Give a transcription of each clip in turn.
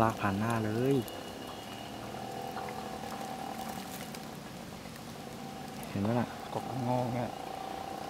ลากผ่านหน้าเลยเห็นไหมล่ะกบงงเนี่ย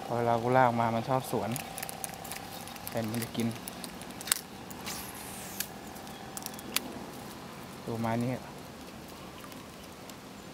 พอเวลากูลากมามันชอบสวนแต่มันจะกิน ตัวไม้นี่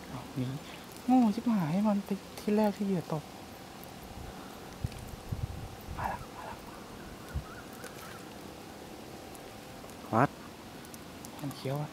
เอาหนี่โง่ชิบหายมันไปที่แรกที่เหยื่อตกมาแล้วมาแล้ว วัด มันเคี้ยวอ่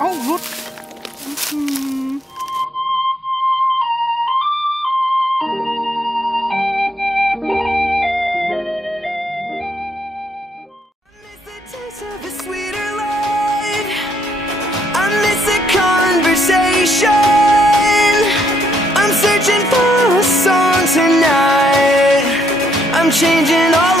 changing all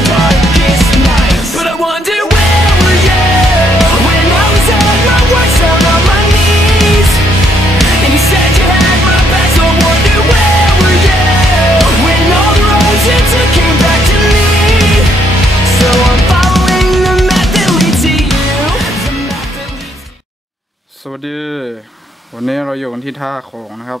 วันนี้เราอยู่กันที่ท่าโขงนะครับ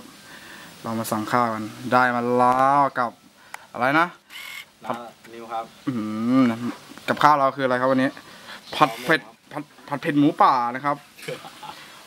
เรามาสั่งข้าวกัน ได้มาแล้วกับอะไรนะครับนิวครับอืมกับข้าวเราคืออะไรครับวันนี้ ผัดเผ็ดผัดผัดเผ็ดหมูป่านะครับ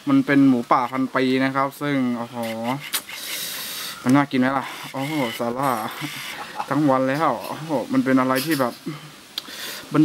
มันเป็นหมูป่าพันปีนะครับ ซึ่งโอ้โหมันน่ากินไหมล่ะ โอ้โหซาร่าทั้งวันแล้วโอ้โหมันเป็นอะไรที่แบบ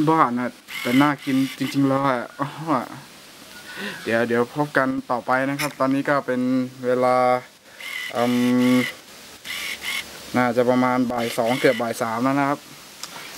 บ้านๆนะแต่น่ากินจริงๆเลยโอ้โห เดี๋ยวเดี๋ยวพบกันต่อไปนะครับ ตอนนี้ก็เป็นเวลาอืมน่าจะประมาณบ่ายสองเกือบบ่ายสามแล้วนะครับ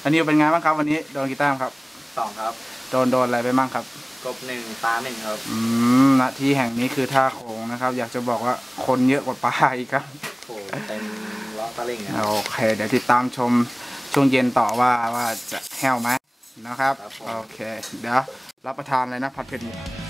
อันนี้เป็นไงบ้างครับ วันนี้โดนกีตาร์ครับสองครับ โดนโดนอะไรไปบ้างครับ กบหนึ่งตาหนึ่งครับ อืมณที่แห่งนี้คือท่าโขงนะครับ อยากจะบอกว่าคนเยอะกว่าปลาอีกครับ โอ้เต็มล้อตะลิงนะโอเค เดี๋ยวติดตามชมช่วงเย็นต่อว่าว่าจะแห้วไหมนะครับโอเค เดี๋ยวรับประทานเลยนะผัดเผ็ดหมู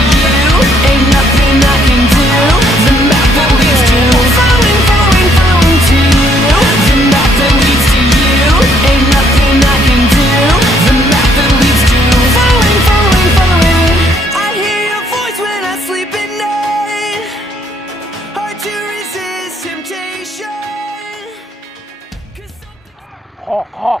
คอกคอก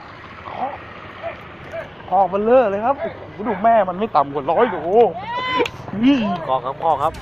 คอกคอกมันเลอะเลยครับโอ้โหดูแม่มันไม่ต่ำกว่าร้อยโลนี่คอครับคอครับ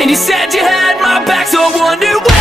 And you said you had my back, so I wonder where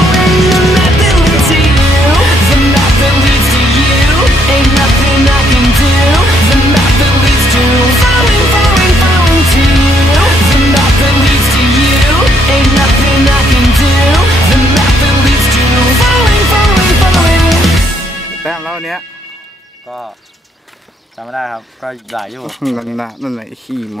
จำไม่ได้ครับ ก็หลายอยู่ นั่นนะนั่นไหนขี่โม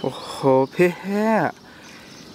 โอ้โหพี่แฮ่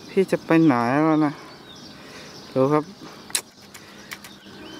พี่จะไปไหนแล้วนะดูครับ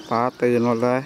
ป้าตื่นหมดเลย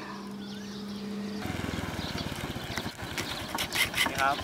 นี่ครับ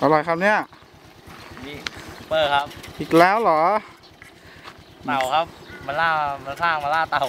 อะไรครับเนี่ยนี่เปอร์ครับ อีกแล้วเหรอ เต่าครับมาล่ามาสร้างมาล่าเต่า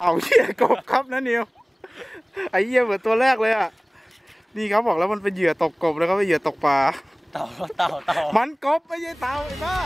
เอาเหี้ยกบครับนะนิวไอ้เหี้ยเหมือนตัวแรกเลยอะนี่เขาบอกแล้วมันเป็นเหยื่อตกกบแล้วก็เป็นเหยื่อตกปลาเต่าเต่าเต่ามันกบไม่ใช่เต่าไอ้บ้า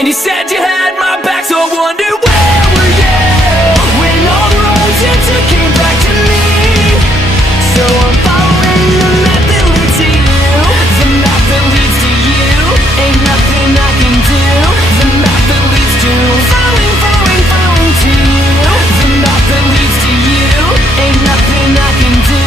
And you said you had my back, so I wonder where were you when all the roads you took came back to me. So I'm following the map that leads to you. The map that leads to you. Ain't nothing I can do. The map that leads to following, following, following to you. The map that leads to you. Ain't nothing I can do.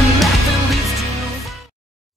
The map that leads to.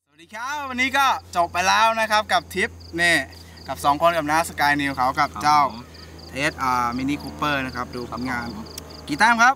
สวัสดีครับ วันนี้ก็จบไปแล้วนะครับกับทริปเนี่ย กับสองคนกับน้าสกายนิวเขากับเจ้าเอสอาร์มินิคูเปอร์นะครับ ดูผลงาน กี่แต้มครับ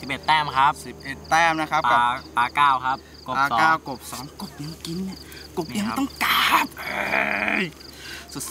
สิบเอ็ดแต้มครับ 11 แต้มนะครับปกับลาปลาเก้าครับกบปลาสองเก้ากบสองกบยังกินเนี่ยกบนี่ยังครับ ต้องกราบเอ้ย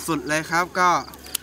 สุดๆเลยครับก็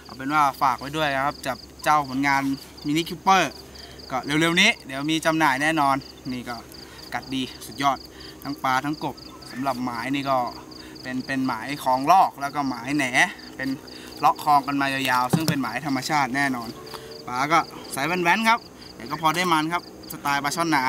เอาเป็นว่าฝากไว้ด้วยนะครับจับเจ้าผลงานมินิคูเปอร์ก็เร็วๆนี้ เดี๋ยวมีจำหน่ายแน่นอนนี่ก็กัดดีสุดยอด ทั้งปลาทั้งกบสำหรับหมายนี่ก็เป็นเป็นหมายคลองลอกแล้วก็หมายแหน เป็นเลาะคลองกันมายาวๆ ซึ่งเป็นหมายธรรมชาติแน่นอนป๋าก็สายแว่นๆครับแต่ก็พอได้มันครับสไตล์ปลาช่อนหนา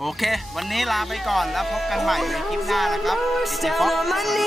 โอเค วันนี้ลาไปก่อนแล้วพบกันใหม่ในคลิปหน้านะครับเจฟ็อก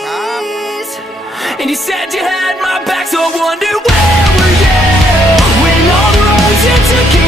ครับ And you said you had my back, so I wonder where were you when all the roads you took.